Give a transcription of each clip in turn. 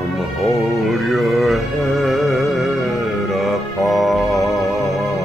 Come, hold your head up high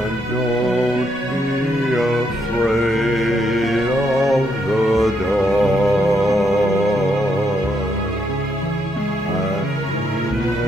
and don't be afraid of the dark. At the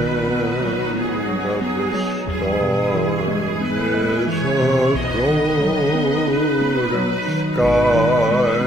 end of the storm is a golden sky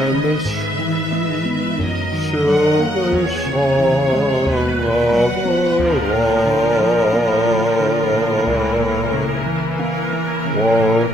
and the Walk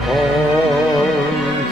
on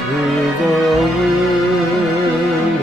through the wind,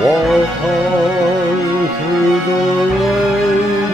walk on through the rain,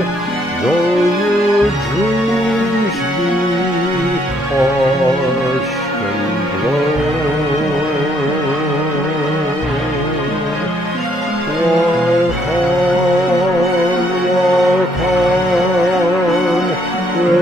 though your dreams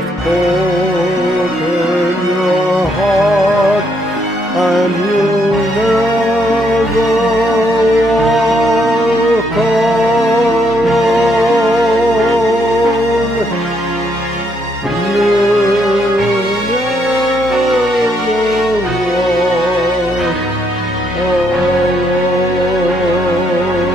with hope